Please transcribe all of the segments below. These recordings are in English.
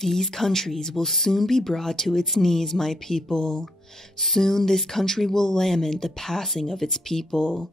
These countries will soon be brought to its knees, my people. Soon this country will lament the passing of its people.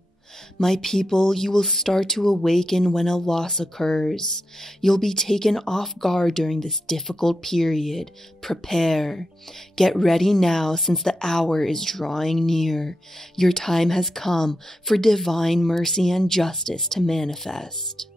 My people, you will start to awaken when a loss occurs. You'll be taken off guard during this difficult period. Prepare. Get ready now since the hour is drawing near. Your time has come for divine mercy and justice to manifest.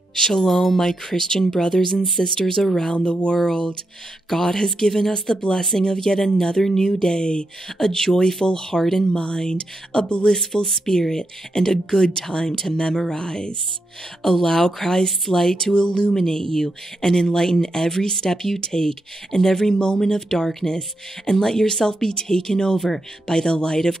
Shalom, my Christian brothers and sisters around the world. God has given us the blessing of yet another new day, a joyful heart and mind, a blissful spirit, and a good time to memorize. Allow Christ's light to illuminate you and enlighten every step you take and every moment of darkness, and let yourself be taken over by the light of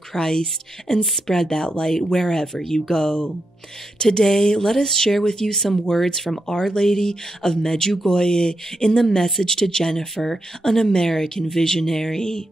Christ and spread that light wherever you go. Today, let us share with you some words from Our Lady of Medjugorje in the message to Jennifer, an American visionary.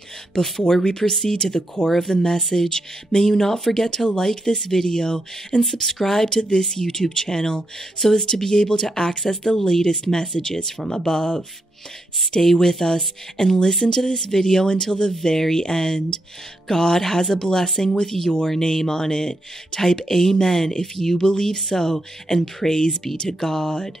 Before we proceed to the core of the message, may you not forget to like this video and subscribe to this YouTube channel so as to be able to access the latest messages from above. Stay with us and listen to this video until the very end. God has a blessing with your name on it. Type Amen if you believe so, and praise be to God.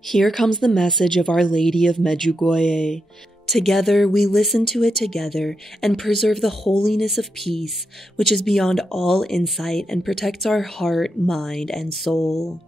Here comes the message of Our Lady of Medjugorje. Together we listen to it together and preserve the holiness of peace, which is beyond all insight and protects our heart, mind, and soul.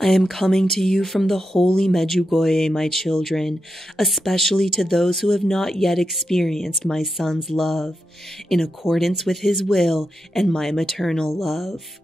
I am coming to you from the holy Medjugorje, my children, especially to those who have not yet experienced my son's love, in accordance with his will and my maternal love.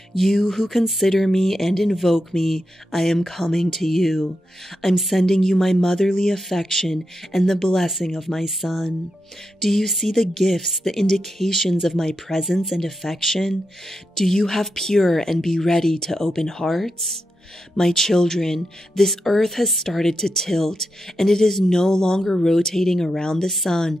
You who consider me and invoke me, I am coming to you. I'm sending you my motherly affection and the blessing of my son. Do you see the gifts, the indications of my presence and affection? Do you have pure and be ready to open hearts? My children, this earth has started to tilt and it is no longer rotating around the sun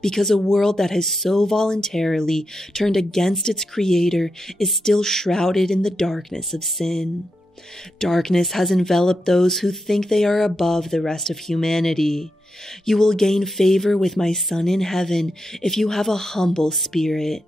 because a world that has so voluntarily turned against its creator is still shrouded in the darkness of sin. Darkness has enveloped those who think they are above the rest of humanity. You will gain favor with my Son in heaven if you have a humble spirit.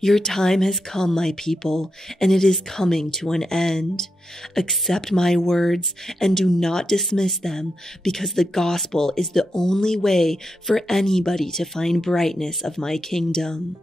Your time has come, my people, and it is coming to an end. Accept my words and do not dismiss them because the gospel is the only way for anybody to find brightness of my kingdom.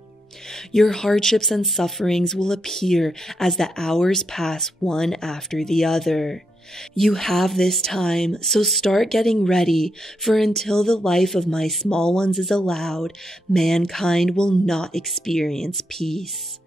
Your hardships and sufferings will appear as the hours pass one after the other. You have this time, so start getting ready, for until the life of my small ones is allowed, mankind will not experience peace.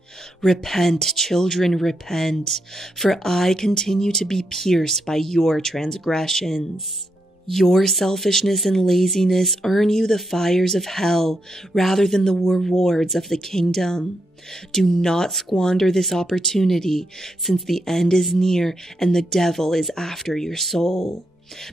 Repent, children, repent, for I continue to be pierced by your transgressions. Your selfishness and laziness earn you the fires of hell rather than the rewards of the kingdom. Do not squander this opportunity since the end is near and the devil is after your soul.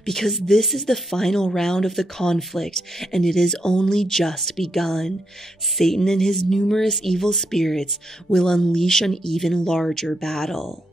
Because this is the final round of the conflict and it is only just begun. Satan and his numerous evil spirits will unleash an even larger battle.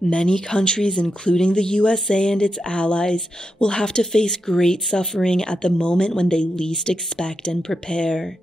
Many countries, including the USA and its allies, will have to face great suffering at the moment when they least expect and prepare.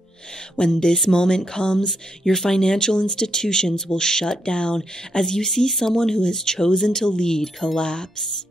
When this moment comes, your financial institutions will shut down as you see someone who has chosen to lead collapse.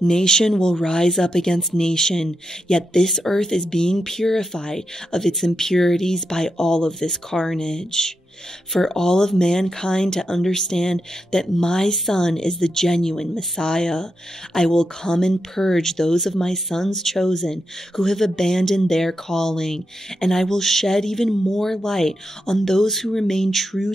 Nation will rise up against nation, yet this earth is being purified of its impurities by all of this carnage for all of mankind to understand that my son is the genuine Messiah. I will come and purge those of my sons chosen who have abandoned their calling, and I will shed even more light on those who remain true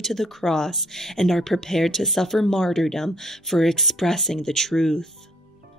to the cross and are prepared to suffer martyrdom for expressing the truth.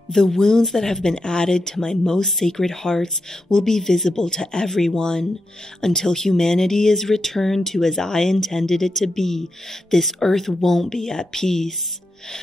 The wounds that have been added to my most sacred hearts will be visible to everyone. Until humanity is returned to as I intended it to be, this earth won't be at peace.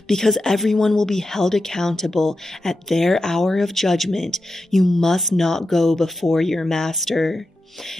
Because everyone will be held accountable at their hour of judgment, you must not go before your master.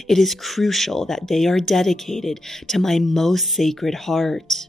It is crucial that they are dedicated to my most sacred heart.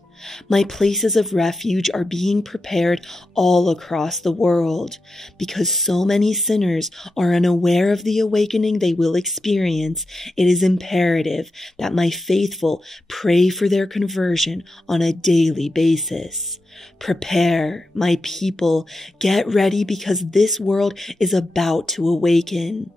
My places of refuge are being prepared all across the world because so many sinners are unaware of the awakening they will experience. It is imperative that my faithful pray for their conversion on a daily basis. Prepare, my people. Get ready because this world is about to awaken.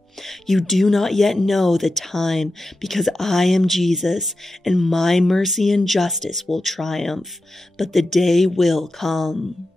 You do not yet know the time because I am Jesus and my mercy and justice will triumph, but the day will come.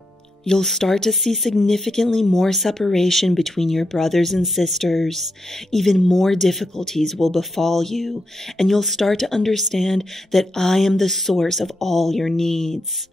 You'll start to see significantly more separation between your brothers and sisters. Even more difficulties will befall you, and you'll start to understand that I am the source of all your needs.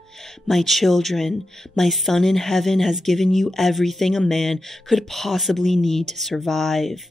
My children, my Son in heaven has given you everything a man could possibly need to survive.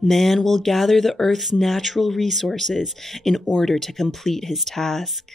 Man will gather the earth's natural resources in order to complete his task.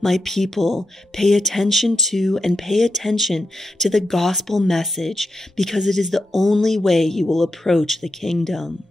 My people, pay attention to and pay attention to the gospel message because it is the only way you will approach the kingdom.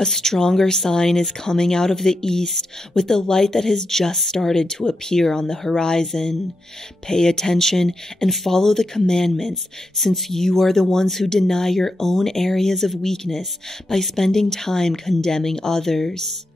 A stronger sign is coming out of the east with the light that has just started to appear on the horizon. Pay attention and follow the commandments since you are the ones who deny your own areas of weakness by spending time condemning others.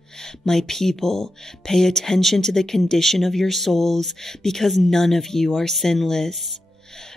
My people, pay attention to the condition of your souls because none of you are sinless.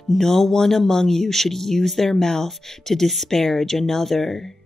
No one among you should use their mouth to disparage another.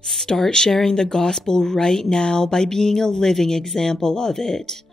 Start sharing the gospel right now by being a living example of it.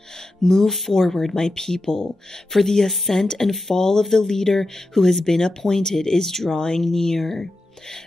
Move forward, my people, for the ascent and fall of the leader who has been appointed is drawing near.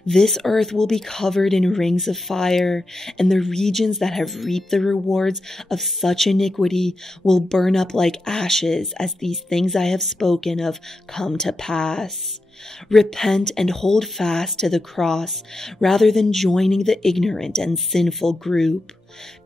This earth will be covered in rings of fire, and the regions that have reaped the rewards of such iniquity will burn up like ashes as these things I have spoken of come to pass. Repent and hold fast to the cross rather than joining the ignorant and sinful group.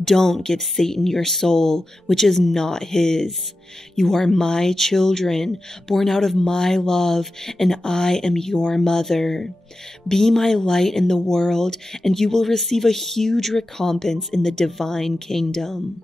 Don't give Satan your soul, which is not his. You are my children, born out of my love, and I am your mother. Be my light in the world, and you will receive a huge recompense in the divine kingdom.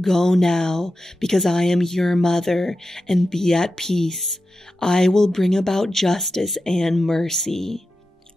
Go now, because I am your mother, and be at peace. I will bring about justice and mercy.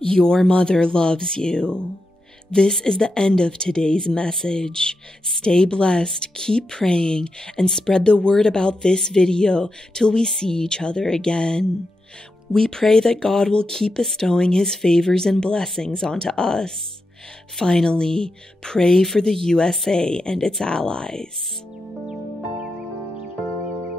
Your mother loves you. This is the end of today's message. Stay blessed, keep praying, and spread the word about this video till we see each other again. We pray that God will keep bestowing his favors and blessings onto us. Finally, pray for the USA and its allies.